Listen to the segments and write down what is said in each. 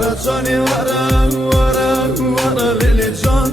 Vara cani vara vara vara lele can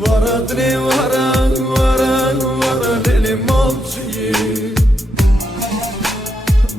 Vara dre vara vara vara lele mal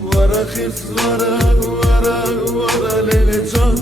Vara khiz vara vara vara lele can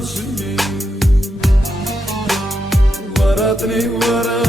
Vara dre vara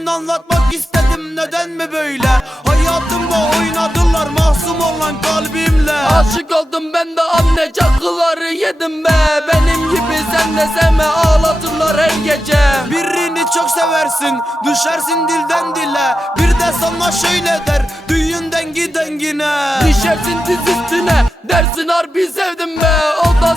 bugün anlatmak istedim neden mi böyle? Hayatımda oynadılar mahzum olan kalbimle. Aşık oldum ben de anne çakıları yedim be. Benim gibi sen de sevme ağlatırlar her gece. Birini çok seversin düşersin dilden dile. Bir de sana şöyle der düğünden giden yine Düşersin diz üstüne dersin harbi sevdim be. O da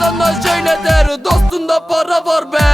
sana şöyle der dostunda para var be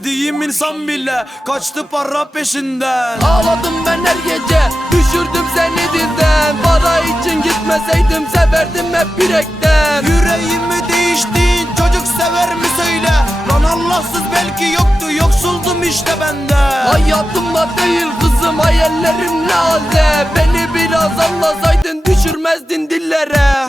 Sevdiğim insan bile kaçtı para peşinden. Ağladım ben her gece düşürdüm seni dilden. Para için gitmeseydim severdim hep yürekten. Yüreğimi değişti çocuk sever mi söyle. Lan Allahsız belki yoktu yoksuldum işte bende Hayatımda değil kızım hayallerim ne halde Beni biraz anlasaydın düşürmezdin dillere.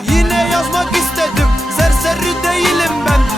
Yine yazmak istedim serseri değilim ben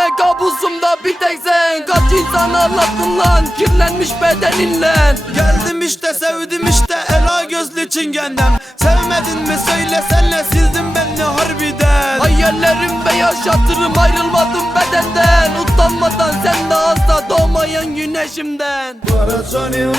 ve kabusumda bir tek sen. Kaç insan anlattın lan? Kirlenmiş bedeninle. Geldim işte sevdim işte. Ela gözlü çingenem. Sevmedin mi? Söyle senle sildim beni harbiden? Hayallerimde yaşatırım ayrılmadım bedenden. Utanmadan sen de asla doğmayan güneşimden. Vara vara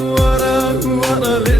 vara vara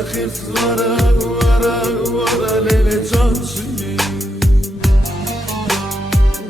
Khiz vara vara vara lele suyi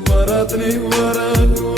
Vara dre vara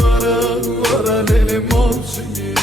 vara vara lele suyi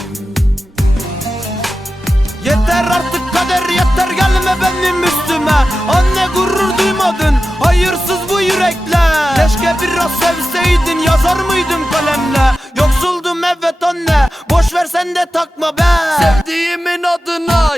Yeter artık kader yeter gelme benim üstüme. Anne gurur duymadın hayırsız bu yürekle. Keşke biraz sevseydin yazar mıydım kalemle? Yoksuldum evet anne boş ver sen de takma be. Sevdiğimin adına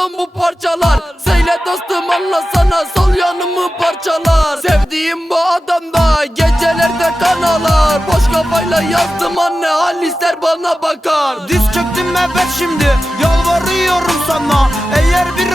yazdığım bu parçalar. Söyle dostum anlasana sol yanımı parçalar. Sevdiğim bu adam da gecelerde kan ağlar Boş kafayla yazdım anne hal ister bana bakar. Diz çöktüm evet şimdi. Yalvarıyorum sana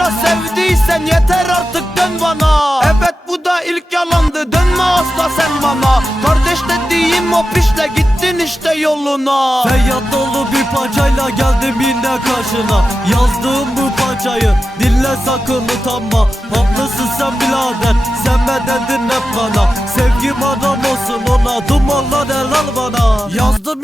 Biraz sevdiysen yeter artık dön bana. Evet bu da ilk yalandı dönme asla sen bana. Kardeş dediğim o pişle gittin işte yoluna. Feyyat dolu bir parçayla geldim yine karşına. Yazdığım bu parçayı dinle sakın utanma. Haklısın sen birader sen mi dedin hep bana. Sevgim adam olsun ona dumanlar helal bana. Yazdım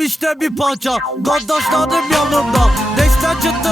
işte bir parça kardeşlerim yanımda. Destek çıktılar bana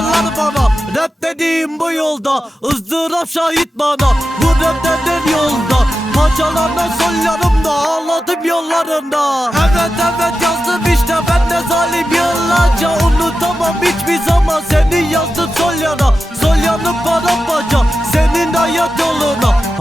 Rap dediğim bu yolda ızdırap şahit bana. Bu rap dediğim yolda Parçalarla sol yanımda ağladım yollarında. Evet evet yazdım işte ben de zalim yıllarca. Unutamam hiçbir zaman seni yazdım sol yana. Sol yanım paramparça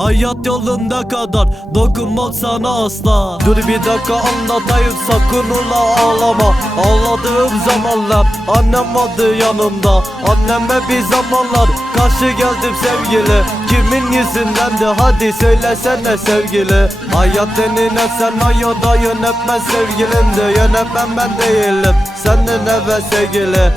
Hayat yolunda kadar dokunmam sana asla. Dur bir dakika anlatayım sakın ula ağlama. Ağladığım zamanlar annem vardı yanımda. Anneme bir zamanlar karşı geldim sevgili. Kimin yüzünden de hadi söylesene sevgili. Hayat enine sen hayata yönetmen sevgilim de Yönetmen ben değilim senin eve sevgili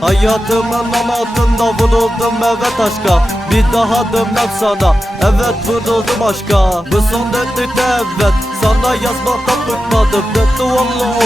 Hayatımın anlatında vuruldum evet aşka. Bir daha dönmem sana evet vuruldum aşka. Bu son dörtlükte evet sana yazmaktan bıkmadım Döndü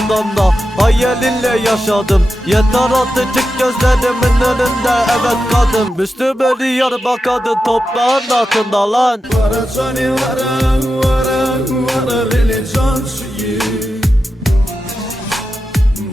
odamda hayalinle yaşadım. Yeter artık çık gözlerimin önünde evet kadın Üstüme diyar bakadın toprağın altında lan. Vara cani vara vara vara lele can suyi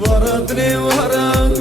Vara vara vara